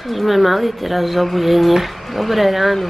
Sme mali teraz zobudenie. Dobré ráno.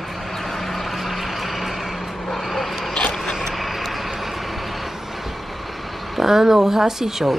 Pánov hasičov.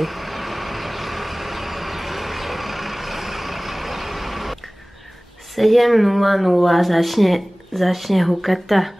Sedem nula nula začne, začne hukať tá.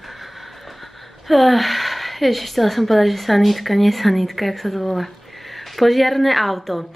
Uh, Ježiš, chcela som povedať, že sanitka, nie sanitka, jak sa to volá. Požiarné auto.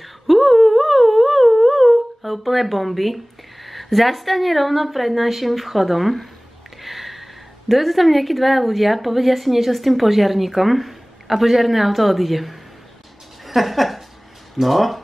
A úplné bomby. Zastane rovno pred našim vchodom. Dojdu tam nejakí dvaja ľudia, povedia si niečo s tým požiarníkom a požiarné auto odíde. No,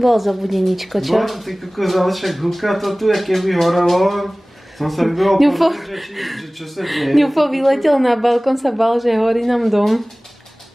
Bolo zobudeníčko, čo? no, ty kokos, ale však huka to tu, keby horelo. Som sa vybral Ňufo. že, či, že čo sa deje. Ňufo vyletel na balkón, sa bal, že horí nám dom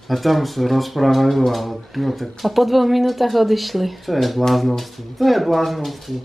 A tam sa rozprávajú, ale no tak a po dvoch minútach odišli. to je bláznostvo. To je bláznostvo.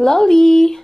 Loli!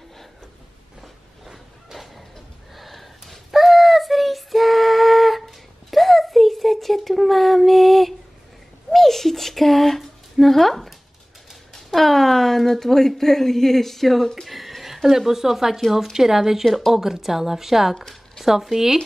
Pozri sa! Pozri sa, čo tu máme. Myšička. No hop. Áno, tvoj peliešok. Lebo Sofa ti ho včera večer ogrcala však. Sofii?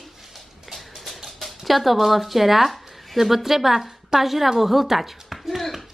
Čo to bolo včera? Lebo treba pažravo hltať.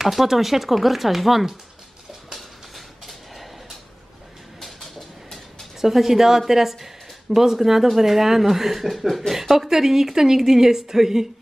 A potom všetko grcaš von. Sofa ti dala teraz bosk na dobré ráno, o ktorý nikto nikdy nestojí.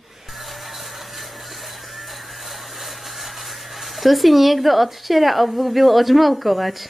Tu si niekto od včera obľúbil odžmolkovač.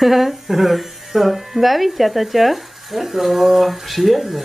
Baví ťa to, čo? Je to príjemné.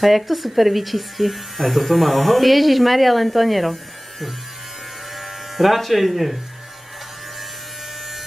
A jak to super vyčistí. Aj toto má ohol? Ježiš Maria, len to nerob. Radšej nie.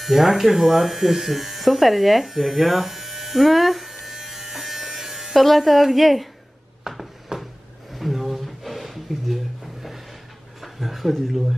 Jaké hladké sú, Super, nie? jak ja. No, podľa toho kde? No, kde? Na chodidle.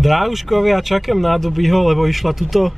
Dráhuškovia, čakám na Dobyho, lebo išla tuto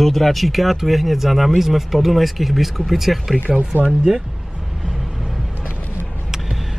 do Dračíka, tu je hneď za nami, sme v podunajských biskupiciach pri Kauflande.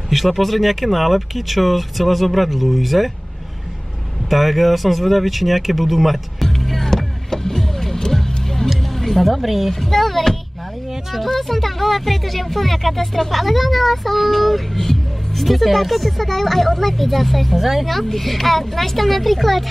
Išla pozrieť nejaké nálepky, čo chcela zobrať Luize, tak eh, som zvedavý, či nejaké budú mať. No dobrý, Dobrý. mali niečo? No, bola som tam bola, pretože je úplná katastrofa, ale zohnala som. To sú Stickers. také, čo sa dajú aj odlepiť zase. Ozaj? No, a máš tam napríklad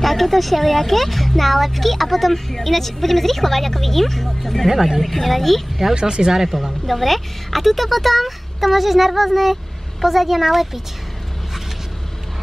takéto šeliaké nálepky a potom, ináč budeme zrýchlovať, ako vidím. Nevadí. Nevadí? Ja už som si zarepoval. Dobre. A tuto potom to môžeš na rôzne pozadia nalepiť.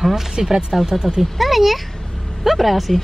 Hm, si predstav toto ty. Dobre, nie? Dobre asi.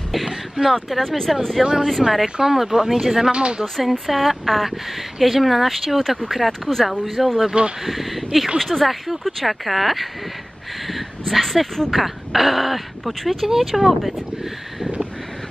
No, teraz sme sa rozdelili s Marekom, lebo on ide za mamou do Senca a ja idem na návštevu takú krátku za Luizou, lebo ich už to za chvíľku čaká. Zase fúka. Počujete niečo vôbec?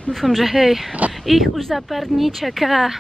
Dúfam, že hej. Ich už za pár dní čaká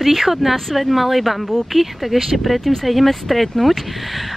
príchod na svet malej bambúky, tak ešte predtým sa ideme stretnúť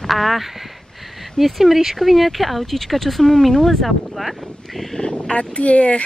a nesiem Ríškovi nejaké autička, čo som mu minule zabudla a tie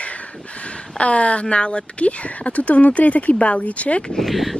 nálepky. A tuto vnútri je taký balíček.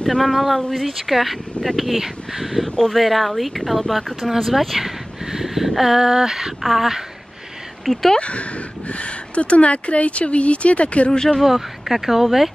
Tam má malá Luizička taký overálik alebo ako to nazvať. A, a tuto toto na kraji, čo vidíte, také rúžovo kakaové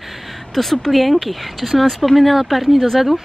to sú plienky, čo som vám spomínala pár dní dozadu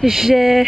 že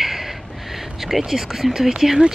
čakajte, skúsim to vytiahnuť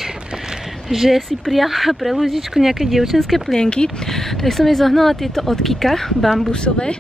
že si prijala pre Luzičku nejaké dievčenské plienky, tak som jej zohnala tieto od Kika, bambusové.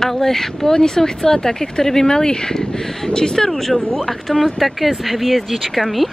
Ale pôvodne som chcela také, ktoré by mali čisto rúžovú a k tomu také s hviezdičkami.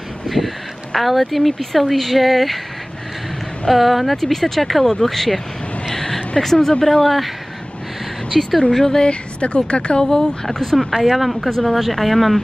Ale tie mi písali, že uh, na tie by sa čakalo dlhšie. Tak som zobrala čisto rúžové s takou kakaovou, ako som aj ja vám ukazovala, že aj ja mám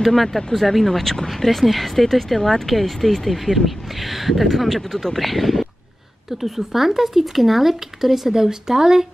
doma takú zavinovačku. Presne z tejto istej látky aj z tej istej firmy. Tak dúfam, že budú dobré. Toto sú fantastické nálepky, ktoré sa dajú stále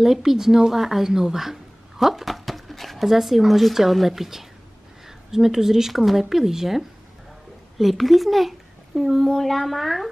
lepiť znova a znova. Hop. A zase ju môžete odlepiť. Už sme tu s Ríškom lepili, že? Lepili sme? Moramang.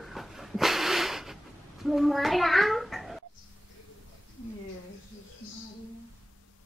Moramang.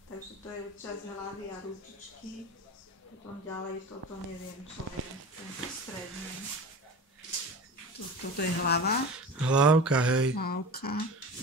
Takže to je časť hlavy a ručičky. Potom ďalej toto neviem, čo je. Tento stredný. Toto je hlava, Hlavka, hej. hlavka.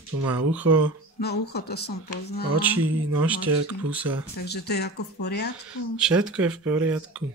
Tu má ucho, No ucho to som poznala. oči, nožtek, Oči. pusa. Takže to je ako v poriadku. Všetko je v poriadku.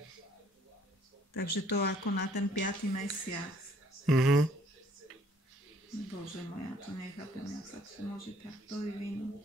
Takže to ako na ten piatý mesiac. Mhm. Bože moja, to nechápem, jak sa to môže takto vyvinúť.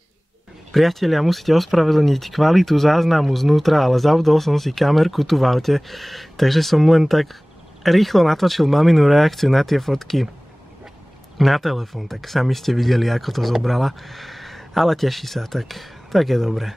Priatelia, musíte ospravedlniť kvalitu záznamu znútra, ale zavdol som si kamerku tu v aute, takže som len tak rýchlo natočil maminu reakciu na tie fotky na telefón, tak sami ste videli, ako to zobrala. Ale teší sa, tak, tak je dobré.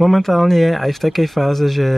Momentálne je aj v takej fáze, že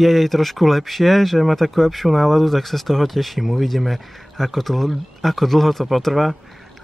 je jej trošku lepšie, že má takú lepšiu náladu, tak sa z toho teším. Uvidíme, ako, to, ako dlho to potrvá.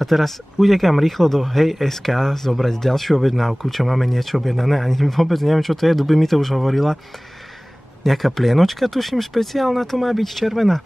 A teraz utekám rýchlo do Hej SK zobrať ďalšiu objednávku, čo máme niečo objednané. Ani vôbec neviem, čo to je. Duby mi to už hovorila. Nejaká plienočka, tuším, špeciálna to má byť červená.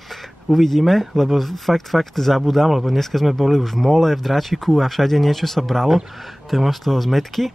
Uvidíme, lebo fakt, fakt zabudám, lebo dneska sme boli už v mole, v dračiku a všade niečo sa bralo. Je moc toho zmetky.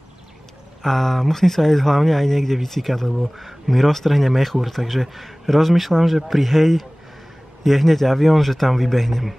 A musím sa aj hlavne aj niekde vycikať, lebo mi roztrhne mechúr. Takže rozmýšľam, že pri Hej je hneď avión, že tam vybehnem.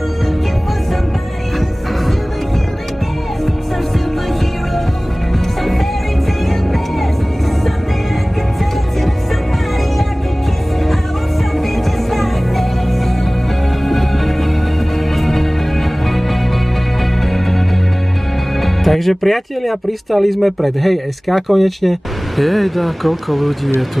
Takže priatelia, pristali sme pred Hej SK konečne. Jejda, koľko ľudí je tu.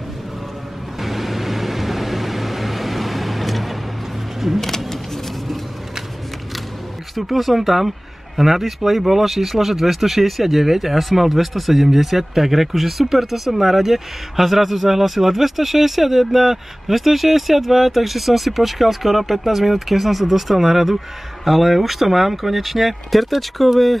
Vstúpil som tam a na displeji bolo číslo, že 269 a ja som mal 270, tak reku, že super, to som na rade a zrazu zahlasila 261, 262, takže som si počkal skoro 15 minút, kým som sa dostal na radu, ale už to mám konečne. Krtačkové,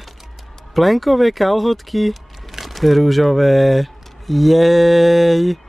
plenkové kalhotky, rúžové, jej,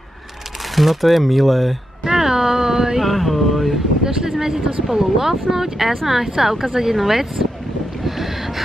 no to je milé. Ahoj. Ahoj. Došli sme si tu spolu lofnúť a ja som vám chcela ukázať jednu vec.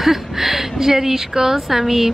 že Ríško sa mi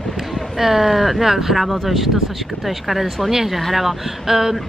Uh, neviem, hrabal, to je, to, sa, to je škaredé slovo, nie, že hrabal, um,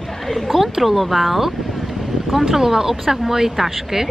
kontroloval, kontroloval obsah v mojej taške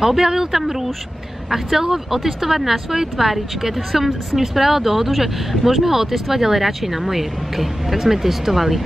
a objavil tam rúž a chcel ho otestovať na svojej tváričke, tak som s ním spravila dohodu, že môžeme ho otestovať, ale radšej na mojej ruke. Tak sme testovali.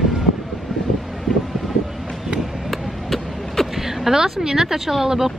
A veľa som nenatáčala, lebo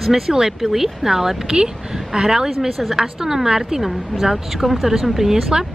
sme si lepili nálepky a hrali sme sa s Astonom Martinom, s autičkom, ktoré som priniesla.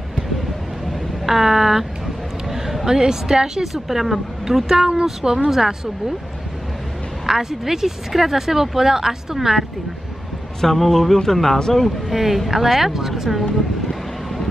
A on je strašne super a má brutálnu slovnú zásobu. A asi 2000 krát za sebou podal Aston Martin. Sa mu ľúbil ten názov? Hej, ale aj Aston autičko som ľúbil.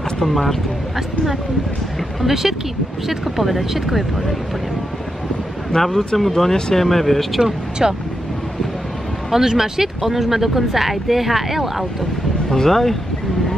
Aston Martin. Aston Martin. On vie všetky, všetko povedať, všetko vie povedať úplne. Na budúce mu donesieme, vieš čo? Čo? On už má všetko, on už má dokonca aj DHL auto. Ozaj?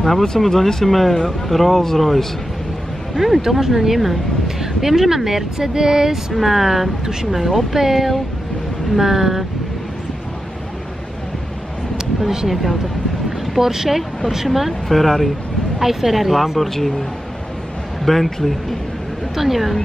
Na budúce mu donesieme Rolls Royce. Hm, to možno nemá. Viem, že má Mercedes, má, tuším aj Opel, má... Pozri ešte nejaké auto. Porsche, Porsche má, Ferrari, aj Ferrari. Lamborghini, Bentley, To neviem,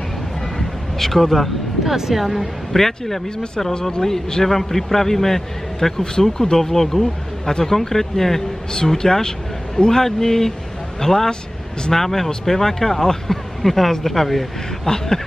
Škoda. To asi áno. Priatelia, my sme sa rozhodli, že vám pripravíme takú vsúku do vlogu a to konkrétne súťaž. Uhadni hlas známeho speváka ale, na zdravie. Ale,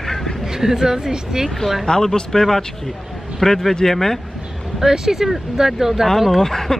Som si štíkla. alebo spevačky. Predvedieme. Ešte chcem dať dodatok. Áno.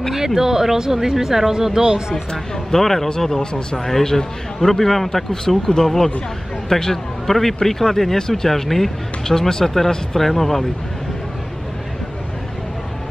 Nie do, rozhodli sme sa, rozhodol si sa. Dobre, rozhodol som sa, hej, že urobím vám takú vsúku do vlogu. Takže prvý príklad je nesúťažný, čo sme sa teraz trénovali.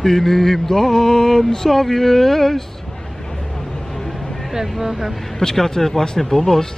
Iným dám sa viesť. Pre Boha. Počkaj, ale to je vlastne blbosť.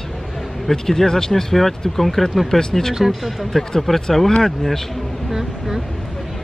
Veď keď ja začnem spievať tú konkrétnu pesničku, tak to predsa uhádneš. No, no.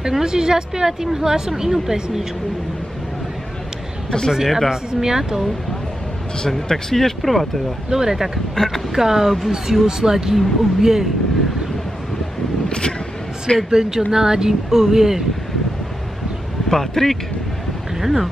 Tak musíš zaspievať tým hlasom inú pesničku. To aby sa si, nedá. Aby si zmiatol. To sa, ne- tak si ideš prvá teda. Dobre, tak. Kávu si osladím, oh yeah. Svet Benčo naladím, oh yeah. Patrik? Áno.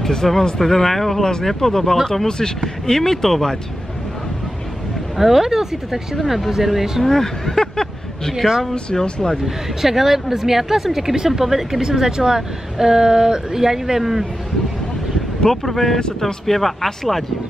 To sa vám teda na jeho hlas nepodobalo, No. to musíš imitovať. Ale uvedol si to, tak čo doma buzeruješ? Že Vieš. kávu si osladí. Však ale zmiatla som ťa, keby som, poved- keby som začala, uh, ja neviem, Poprvé sa tam spieva a sladím.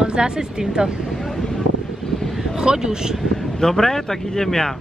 on zase s týmto. Choď už. Dobre, tak idem ja.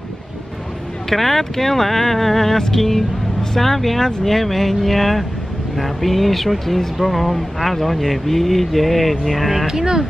Krátke lásky sa viac nemenia, napíšu ti s Bohom a do nevidenia. Nekino?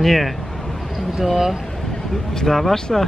Nie. Kto? Vzdávaš sa?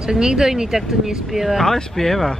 Však nikto iný takto nespieva. Ale spieva.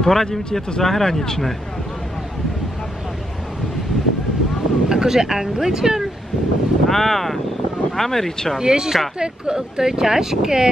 Poradím ti, je to zahraničné. Akože angličan? Á, Američan. Ježiš, to je, to je ťažké.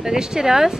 Tak ešte raz.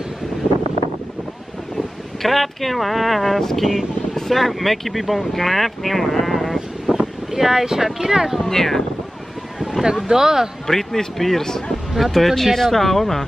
Krátke lásky sa, Meky by bol krátke lásky. Ja aj Shakira? Nie, Tak kto? Britney Spears. No, to je toto čistá nerobí. ona.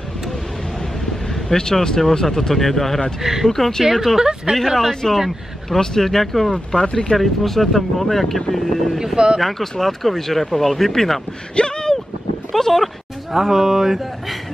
Vieš čo, s tebou sa toto nedá hrať. Ukončíme to, vyhral som. Proste nejakého Patrika Rytmusa tam one, aké by Jufo. Janko Sládkovič repoval. Vypínam. Jau! Pozor! Ahoj!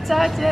Čaute.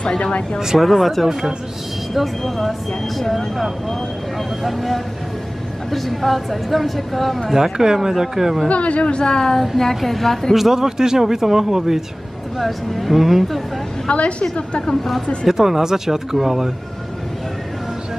Sledovateľ. Sledovateľka. Už dosť dlho asi, už roka a pol, alebo nejak. A držím palce aj s domčekom. Ďakujeme, ďakujeme. Dúfame, že už za nejaké 2-3 Už do dvoch týždňov by to mohlo byť. Vážne. Mhm. Dúfam. Ale ešte je to v takom procese, Je to len na začiatku, ale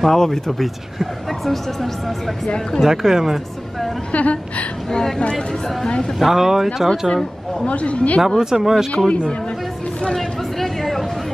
malo by to byť. tak som šťastná, že som vás fakt Ďakujem. Ďakujeme. Super. sa. Ahoj, čau, čau. Môžeš hneď... Na budúce môžeš kľudne.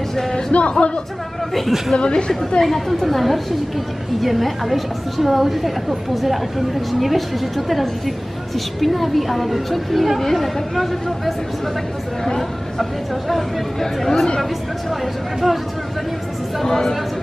Že No, lebo, lebo vieš, že toto je na tomto najhoršie, že keď ideme a vieš, a strašne veľa ľudí tak ako pozera úplne tak, že nevieš, že čo teraz, že si špinavý, alebo čo ti je, vieš, a tak No, že to, ja som seba tak pozrela a priateľ, že ahoj, priateľ, ja som iba vyskočila, ja, že preboha, že čo mám za ním, som si sadla a zrazu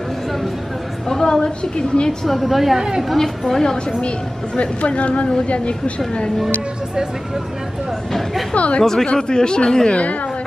oveľa lepšie, keď hneď človek dojde a úplne v pohode, lebo však my sme úplne normálni ľudia, nekúšame ani nič. že sa je zvyknutý na to a tak. No, tak No zvyknutý sa- ešte nie. ale...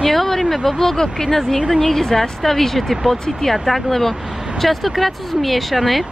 Nehovoríme vo vlogoch, keď nás niekto niekde zastaví, že tie pocity a tak, lebo častokrát sú zmiešané,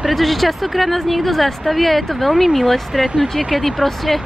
pretože častokrát nás niekto zastaví a je to veľmi milé stretnutie, kedy proste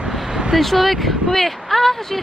ten človek povie, a že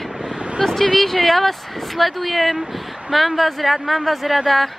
to ste vy, že ja vás sledujem, mám vás rád, mám vás rada,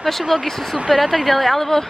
vaše vlogy sú super a tak ďalej, alebo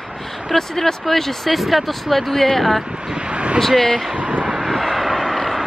proste treba spojiť, že sestra to sleduje a že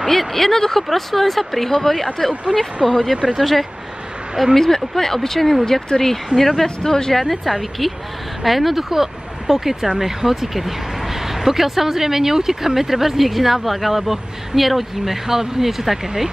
je, jednoducho proste len sa prihovorí a to je úplne v pohode, pretože e, my sme úplne obyčajní ľudia, ktorí nerobia z toho žiadne caviky a jednoducho pokecáme, hocikedy. Pokiaľ samozrejme neutekáme treba niekde na vlak, alebo nerodíme, alebo niečo také, hej.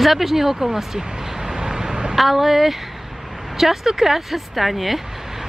Za bežných okolností. Ale častokrát sa stane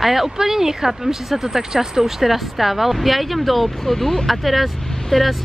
a ja úplne nechápem, že sa to tak často už teraz stáva. Ja idem do obchodu a teraz, teraz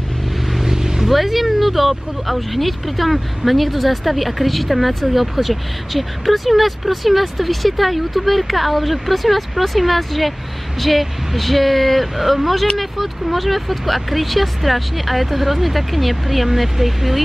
vleziem no do obchodu a už hneď pritom ma niekto zastaví a kričí tam na celý obchod, že, že prosím vás, prosím vás, to vy ste tá youtuberka, alebo že prosím vás, prosím vás, že, že, že e, môžeme fotku, môžeme fotku a kričia strašne a je to hrozne také nepríjemné v tej chvíli,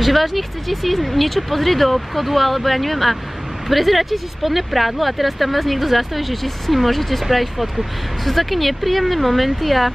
že vážne chcete si niečo pozrieť do obchodu, alebo ja neviem, a prezeráte si spodné prádlo a teraz tam vás niekto zastaví, že či si s ním môžete spraviť fotku. Sú také nepríjemné momenty a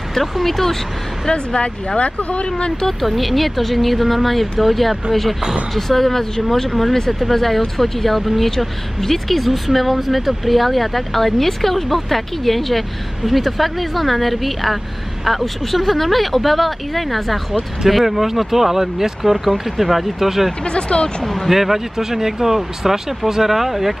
trochu mi to už teraz vadí, ale ako hovorím len toto, nie, nie to, že niekto normálne dojde a povie, že, že sledujem vás, že môže, môžeme sa treba aj odfotiť alebo niečo. Vždycky s úsmevom sme to prijali a tak, ale dneska už bol taký deň, že už mi to fakt lezlo na nervy a, a už, už som sa normálne obávala ísť aj na záchod. Tebe možno to, ale neskôr konkrétne vadí to, že Tebe za to očnú. Nie, vadí to, že niekto strašne pozerá, jak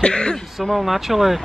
keď som mal na čele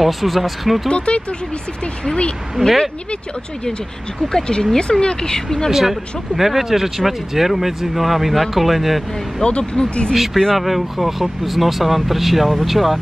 osu zaschnutú. Toto je to, že vy si v tej chvíli Nie. ne, neviete o čo ide, že, že kúkate, že nie som nejaký špinavý, že alebo čo kúkam. neviete, že či máte dieru medzi nohami, na No. kolene, Hej, odopnutý zip. špinavé ucho, chlp z nosa vám trčí, alebo čo. A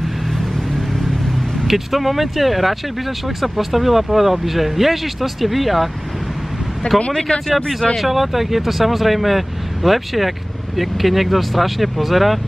keď v tom momente radšej by ten človek sa postavil a povedal by, že Ježiš, to ste vy a Tak komunikácia na by ste. začala, tak je to samozrejme lepšie, jak, jak keď niekto strašne pozera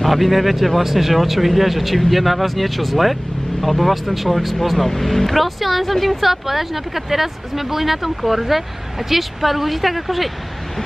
a vy neviete vlastne, že o čo ide, že či je na vás niečo zlé, alebo vás ten človek spoznal. Proste len som tým chcela povedať, že napríklad teraz sme boli na tom korze a tiež pár ľudí tak akože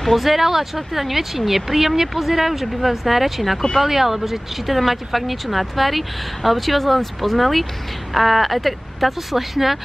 pozeralo a človek teda nevie, či nepríjemne pozerajú, že by vás najradšej nakopali, alebo že či teda máte fakt niečo na tvári, alebo či vás len spoznali. A aj tak táto slečna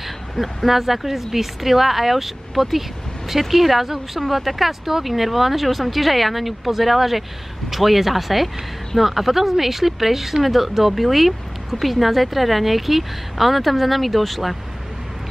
nás akože zbystrila a ja už po tých všetkých razoch už som bola taká z toho vynervovaná, že už som tiež aj ja na ňu pozerala, že čo je zase. No a potom sme išli preč, sme do, do Billy, kúpiť na zajtra raňajky a ona tam za nami došla.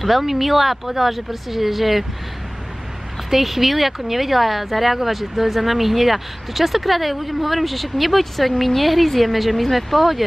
Veľmi milá a povedala, že proste, že, že v tej chvíli ako nevedela zareagovať, že dojde za nami hneď a to častokrát aj ľuďom hovorím, že však nebojte sa, my nehryzieme, že my sme v pohode.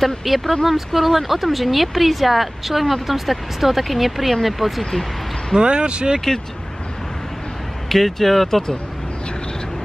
Tam je problém skôr len o tom, že neprísť a človek má potom z toho také nepríjemné pocity. No najhoršie je, keď, keď e, toto.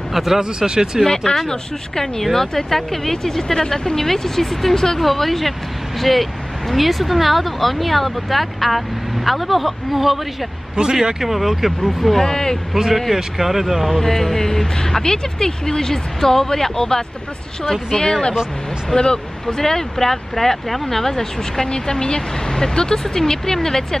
A zrazu sa všetci Ne, otočia. áno, šuškanie. Je? No to je také, viete, že teraz ako neviete, či si ten človek hovorí, že, že nie sú to náhodou oni alebo tak a alebo ho, mu hovorí, že Pozri, aké má veľké brucho a Hej, pozri, hej. aké je škareda, alebo Hej, tak. hej. A viete v tej chvíli, že to hovoria o vás, to proste človek To- to vie, vie, lebo, jasné, jasné. lebo pozerajú pra, pra, priamo na vás a šuškanie tam ide. Tak toto sú tie nepríjemné veci a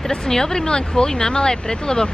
teraz to nehovorím len kvôli nám, ale aj preto, lebo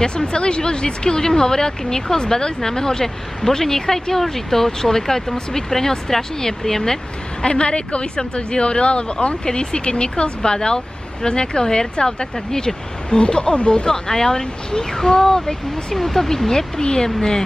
ja som celý život vždycky ľuďom hovorila, keď niekoho zbadali známeho, že bože, nechajte ho žiť toho človeka, to musí byť pre neho strašne nepríjemné. Aj Marekovi som to vždy hovorila, lebo on kedysi, keď niekoho zbadal, z nejakého herca alebo tak, tak nie, že bol to on, bol to on. A ja hovorím, ticho, veď musí mu to byť nepríjemné.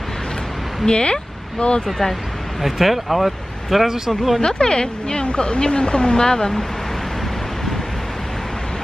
Nie? Bolo to tak. Aj ten, ale teraz už som dlho... Kto to je? Neviem, ko, neviem komu mávam.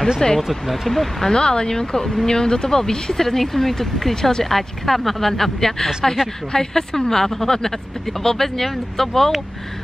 Kto to je? bolo to na teba? Áno, ale neviem, ko, neviem, kto to bol. Vidíš, teraz niekto mi tu kričal, že Aťka máva na mňa. A A ja, a ja som mávala naspäť. Ja vôbec neviem, kto to bol.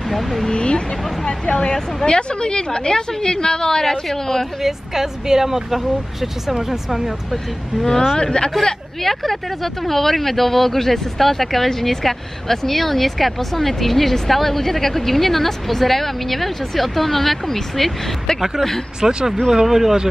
Dobrý. Nepoznáte, ale ja som Ja som hneď, ja som hneď mávala radšej, lebo... od hviezdka zbieram odvahu, že či sa môžem s vami odfotiť. No, akurát, my akurát teraz o tom hovoríme do vlogu, že sa stala taká vec, že dneska, vlastne nie len dneska, posledné týždne, že stále ľudia tak ako divne na nás pozerajú a my neviem, čo si od toho máme ako myslieť. Tak Akurát slečna v Bile hovorila, že,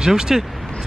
že už ste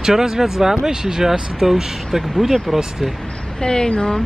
čoraz viac známejší, že asi to už tak bude proste. Hej, no.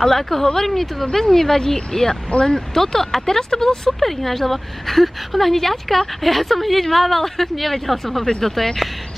Ale ako hovorím, mne to vôbec nevadí, ja len toto, a teraz to bolo super ináč, lebo ona hneď Aťka a ja som hneď mávala, nevedela som vôbec, kto to je,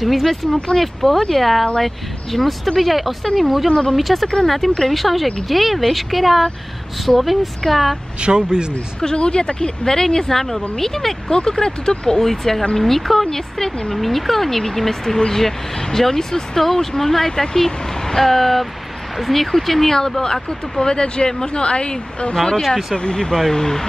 že my sme s tým úplne v pohode, ale že musí to byť aj ostatným ľuďom, lebo my častokrát nad tým premyšľam, že kde je veškerá slovenská Show business. akože ľudia takí verejne známi, lebo my ideme koľkokrát tuto po uliciach a my nikoho nestretneme, my nikoho nevidíme z tých ľudí, že, že oni sú z toho už možno aj takí uh, znechutení, alebo ako to povedať, že možno aj uh, chodia. Náročky sa vyhýbajú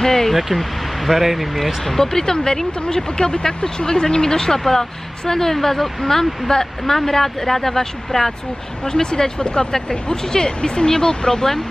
Hej. nejakým verejným miestom. Popri tom verím tomu, že pokiaľ by takto človek za nimi došla a povedal, sledujem vás, mám, va, mám rád, rada vašu prácu, môžeme si dať fotku a tak, tak určite by s tým nebol problém.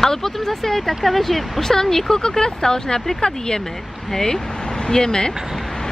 Ale potom zase aj taká vec, že už sa nám niekoľkokrát stalo, že napríklad jeme, hej, jeme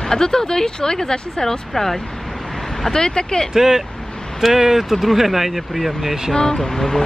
a do toho dojde človek a začne sa rozprávať. A to je také, To je, to je to druhé najnepríjemnejšie No. na tom, lebo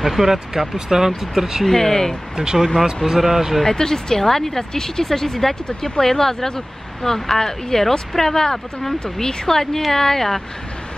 akurát kapusta vám tu trčí Hej. a ten človek na vás pozerá, že aj to, že ste hladní, teraz tešíte sa, že si dáte to teplé jedlo a zrazu, no a ide rozpráva a potom vám to vychladne aj a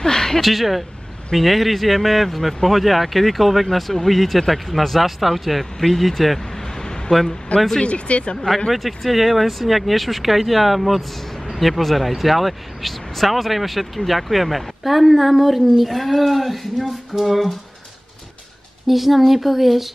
Čiže my nehryzieme, sme v pohode a kedykoľvek nás uvidíte, tak nás zastavte, prídite. Len, len ak budete chcieť samozrejme. ak budete chcieť, hej, len si nejak nešuškajte a moc nepozerajte. Ale samozrejme všetkým ďakujeme. Pán námorník, Ach, ňovko. nič nám nepovieš?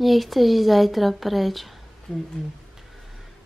Nechceš ísť zajtra preč.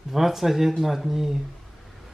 21 dní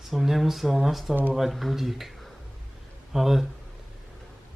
som nemusel nastavovať budík. Ale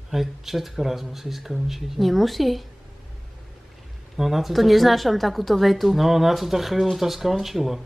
aj všetko raz musí skončiť. Nemusí. No na túto To neznášam takúto vetu. No na túto chvíľu to skončilo.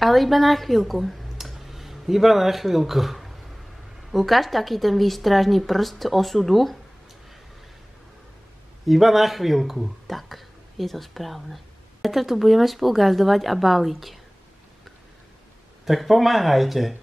Ale iba na chvíľku. Iba na chvíľku. Ukáž taký ten výstražný prst osudu. Iba na chvíľku. Tak, je to správne. Zajtra tu budeme spolu gazdovať a baliť. Tak pomáhajte,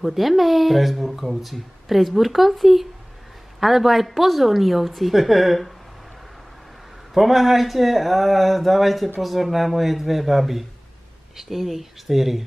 Budeme. Presburkovci. Prezburkovci? Alebo aj pozóniovci. Pomáhajte a dávajte pozor na moje dve baby. Štyri. Štyri.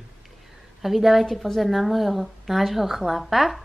A vy dávajte pozor na môjho, nášho chlapa,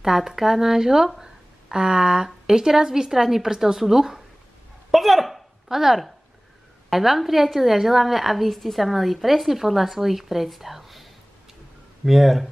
tátka nášho A ešte raz vystrážni prstov súdu. Pozor! Pozor! Aj vám, priatelia, želáme, aby ste sa mali presne podľa svojich predstav. Mier.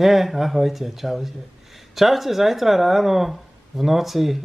Nie, ahojte, čaute. Čaute zajtra ráno, v noci.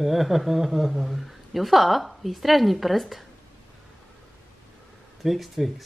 Ďufo, vystrážni prst. Twix, Twix.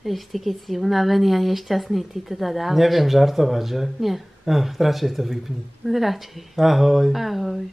Vieš, ty keď si unavený a nešťastný, ty teda dávaš. Neviem žartovať, že? Nie, Ah, radšej to vypni. radšej. Ahoj. Ahoj.